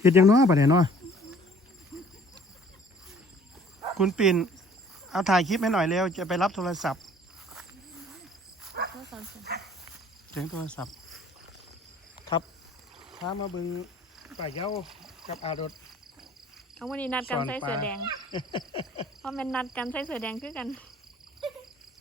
เฮ็ดหยังน้อปะเนี่ยเนาะคุณปิ่นเอาถ่ายคลิปให้หน่อยเร็ว จะไปรับโทรศัพท์เสียงโทรศัพท์ ครับพามาเบึงป่าเย้ากับอารถเอาวันนี้นัดกันสอนใส่ปลาเสือแดง เพราะมันนัดกันใส่เสือแดงคือกัน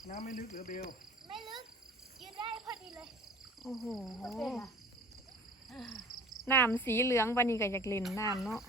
น้ำไม่ลึกเหรือเบล ไม่ลึกยืนได้พอดีเลย โอ้โห น้ำสีเหลืองวันนี้ก็อยากเล่นน้ำเนาะ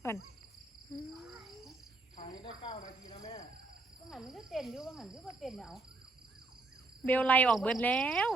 เปิ่นถ่ายให้ได้เก้านาทีแล้วแม่ว่าหันมันก็เต้นอยู่ว่าหันก็บ่เต้นเอาเบลไล่ออกเบิดแล้ว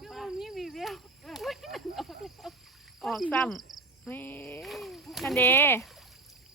คือมันมีวีเวียออกซ้ำไม่ทันเด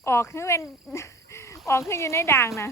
ออกคือเป็นออกคืออยู่ในด่างนะ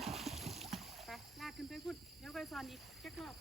ไปลากขึ้นไป พุ่นเดี๋ยวไปสอนอีกจักรอบ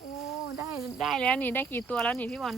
โอ้ได้ได้แล้วนี่ได้กี่ตัวแล้วนี่พี่บอล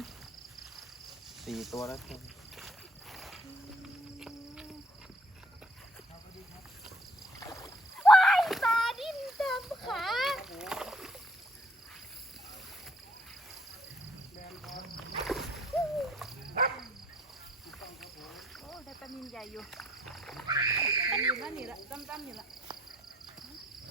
สี่ตัวแล้วครับ ตาดิ้นเต็มขา โอ้ได้ปลานินใหญ่อยู่ปลานินนั่นนี่ละดำๆนี่ละ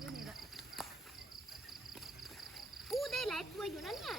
อยู่นี่ละ อู้ได้หลายตัวอยู่นะเนี่ย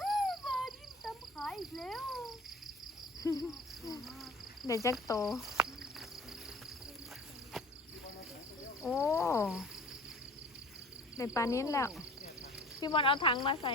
อู้ปลาดิ้นเต็มขาอีกแล้ว ได้จักโต โอ้ได้ปลานิ้นแล้ว พี่บอลเอาถังมาใส่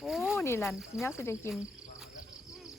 โอ้ นี่แหละยักษ์สิได้กิน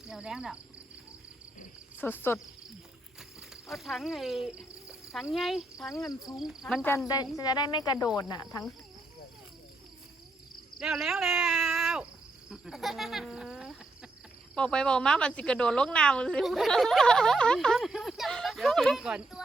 เดี๋ยวแรงแล้วสดสดเอาถังไอ้ถังใหญ่ถังเงินสูงถังๆมันจะได้ปากสูงจะได้ไม่กระโดดน่ะ ทั้งเร็วแล้วแล้ว เออ บอกไปบอกมามันสิกระโดดลงน้ำสิเดี๋ยวกินก่อน ตัว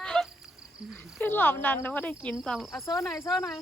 ขึ้นหลอบนั้นนะว่าได้กินซ้เอาโซ่หน่อยโซ่หน่อย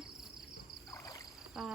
ำปลา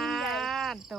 นิ่มใหญ่โต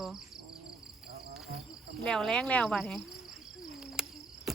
แล้วแรงแล้วบัดนี้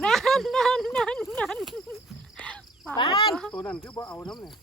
นั่นนั่นนั่นนั่นปลาตัวนั้นคือบ่เอาน้ำเนี่ย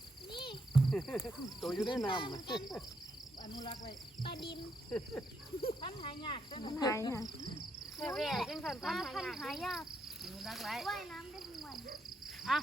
ตัวอยู่ในน้ำน่ะอนุรักษ์ไว้ปลาดินท่านหายากจังหายค่ะ แม่แว่จังสันปท่าลานหาพันยากธุ์หายากอนุรักษ์ไว้ว่ายน้ำได้ทั้งวันอะ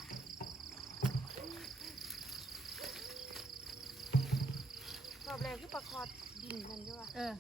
รอบแรกคือปลาคอดดินกันอยู่ว่ะเออ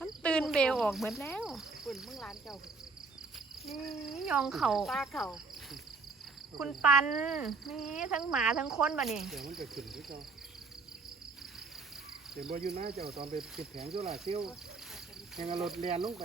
มันตื่นเบลออกหมดแล้วปุ่นมึงร้านเจ้านี่ยองเขาปลาเข่าคุณปันนี่ทั้งหมาทั้งคนบัดนี้เดี๋ยวมันจะขึ้นที่เขาเดี๋ยวบ่อยู่หน้าเจ้าตอนไปเก็บแผงโซลาร์เซลล์ แข่งกับรถเลียนลงไป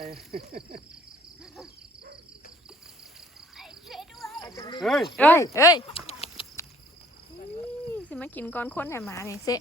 ช่วยด้วยเฮ้ยเอ้ยเอ้ยนี่สิมากินก้อนคนแห่หมานี่เซะ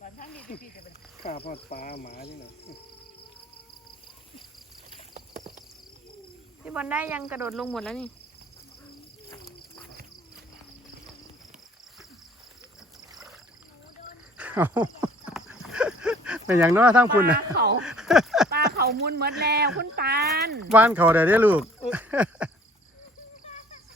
ก่อนทั้งนี้พี่จะเป็นข้าพอดปลาหมาจังเลยพี่บอลได้ยังกระโดดลงหมดแล้วนี่เอา เป็นอย่างน้อยทั้งปคุณลานะเขาปลาเขามุนหมดแล้วคุณปันว่านเขาเดี๋ยวได้ลูก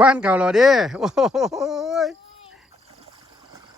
ว่านเขาเหรอเด้โอ้ย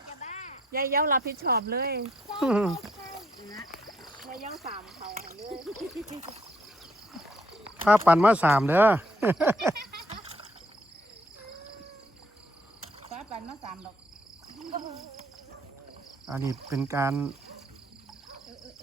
อย่าบ้ายายเย้ารับผิดชอบเลยใช่ใช่ยายเย้าสามเขาให้เลยถ้าปั่นมาสามเด้อฟ้าปันมาสามดอกอันนี้เป็นการ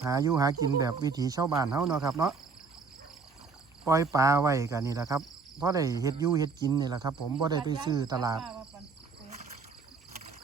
หาอยู่หากินแบบวิถีชาวบ้านเฮาเนาะครับเนาะปล่อยปลาไว้กันนี่แหละครับเพราะได้เฮ็ดอยู่เฮ็ดกินนี่แหละครับ ผมบ่ได้ไปซื้อตลาด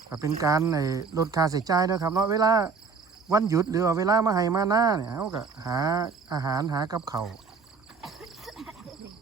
ก็เป็นการในลดค่าใช้จ่ายนะครับเนาะเวลาวันหยุดหรือว่าเวลามาให้มาหน้าเนี่ยเขาก็หาอาหารหากับเขาว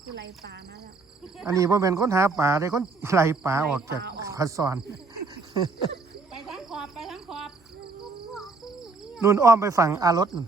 คือไรปลามาแล้วอันนี้บ่เป็นคนหาปลาได้คนไล่ปลาออกจากไล่ปลาออกพัดซอน ไปทั้งขอบไปทั้งขอบ นุ่นอ้อมไปฝั่งอารถนู่น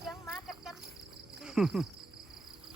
เลี้ยงม้ากันกัน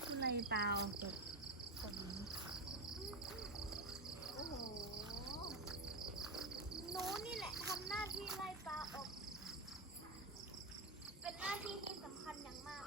คือไรปลาออกจาก โอ้โหหนูนี่แหละทำหน้าที่ไล่ปลาออก เป็นหน้าที่ที่สำคัญอย่างมาก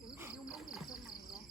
ถึงจะยุ่งไม่ถึงต้นไหนวะ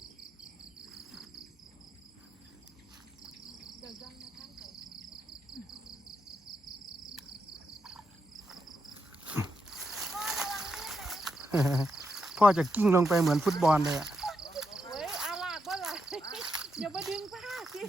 พ่อจะกิ้งลงไปเหมือนฟุตบอลเลยอะเฮ้ยอาลากบ่ล่ะอย่ามาดึงผ้าสิ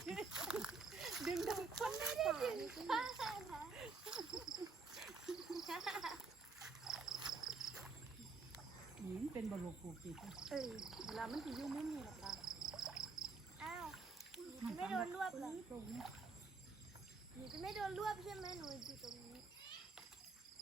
ดึงทั้งคนไม่ได้ดึงหินเป็นบลูกปูปีเออเวลามันจะยุ่งไมุมนี่หรอกล่ะอ้าวจะไม่โดนรวบเหรอหนูจะไม่โดนรวบใช่ไหมหนูอยู่ตรงนี้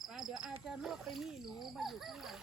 ป้าเดี๋ยวอาจจะลวกไปนี่หนูมาอยู่ข้างหลัง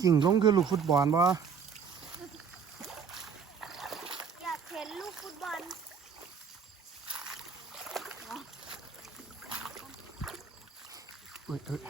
กิ้งลงคือลูกฟุตบอลบ่อยากเห็นลูกฟุตบอลเอ้ยเอ้ย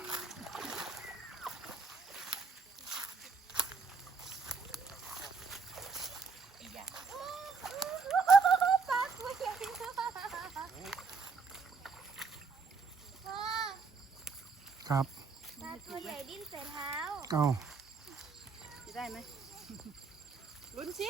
ปลาตัวใหญ่พ่อครับปลา ตัวใหญ่ดิ้นใส่เท้าเอาจะได้ไหมลุ้นสิ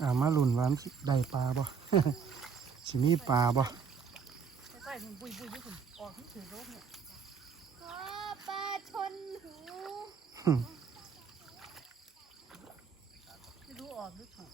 อ่ามาลุ่นวามันสิได้ปลาบ่ สิมีปลาบ่ใส่ผมบุยบุยบุยผมออกถือรถเนี่ยพ่อปลาชนหูไม่รู้ออกหรือถูก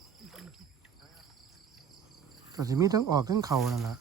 ก็สิมีทั้งออกทั้งเข่านั่นแหละ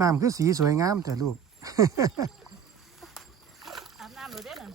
น้ำคือสีสวยงามแต่ลูกอาบน้ำหรือเด้น่ะ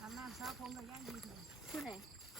อาบน้ำเช้าพงกับย่างดีถึงที่ไหน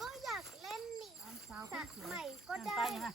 ก็อยากเล่นนี่อาบเช้าสระสวยใหม่ก็ไปได้ยังไง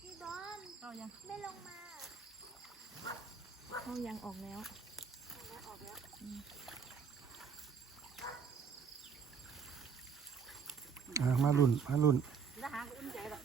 พี่บอลเข้ายังไม่ลงมาเขายังออกแล้วอ่ามาลุ่นมาลุ่นแล้วหางอุ่นใจละ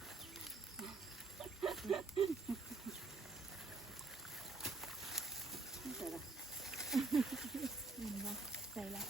อืมว่าใส่ละ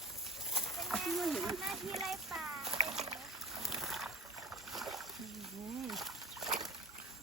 เป็นไงทำหน้าที่ไล่ปลา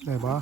ได้บ่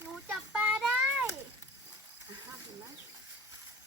หนูจับปลาได้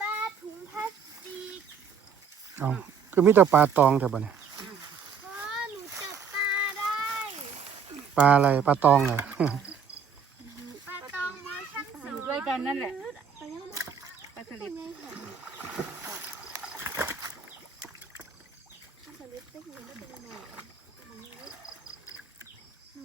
ปลาถุงพลาสติก เอาคือมีแต่ปลาตองแต่บ่เนี่ย พ่อหนูจับปลาได้ ปลาอะไรปลาตองเหรอ ปลาตองเวอร์ชันสออยู่งด้วยกันนั่นแหละไปยังไงปลาสลิดไงค่ะปลาสลิดเป็นยังไงเป็นยังไง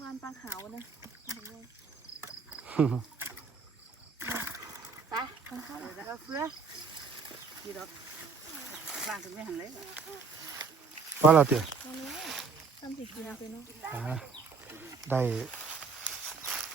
วานปลาขาวนะไปคนเข้าเราเฟือดีดอกบ้านถึงไม่หันเลยเพราะเราเตี๋ยตอนนี้ทำสิเกลือไปเนาะอ่า ได้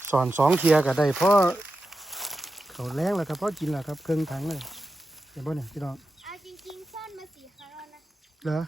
สอนสองเทียก็ได้เพราะเขาแรงแล้วครับเพราะกินแล้วครับ เครื่องถังเลยเห็นบ่เนี่ยพี่น้องเอาจริงๆซ่อนมาสี่ครั้งแล้วนะเหรอ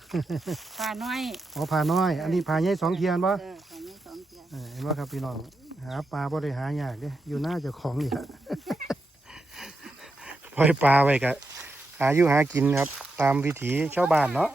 ปลาน้อยอ๋อพาน้อย อันนี้พาใหญ่สองเทียนบ่เออสองนี้สองเกียร์เออเห็นบ่ครับพี่น้องหาปลาบ่ได้หายากเด้อยู่หน้าเจ้าของนี่ละปล่อยปลาไว้ก็หาอยู่หากินครับ ตามวิถีชาวบ้านเนาะ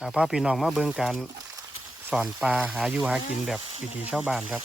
อ่าพาพี่น้องมาเบิ่งการ สอนปลาหาอยู่หากินแบบวิถีชาวบ้านครับ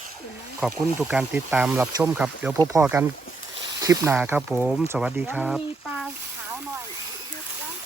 ขอบคุณทุกการติดตามรับชมครับ เดี๋ยวพบพ่อกันคลิปหน้าครับ ผม สวัสดีครับ มีปลาขาวหน่อย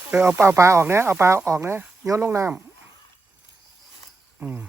เออเอาเอาปลาออกนะเอาปลาออกนะโยนลงน้ำอืม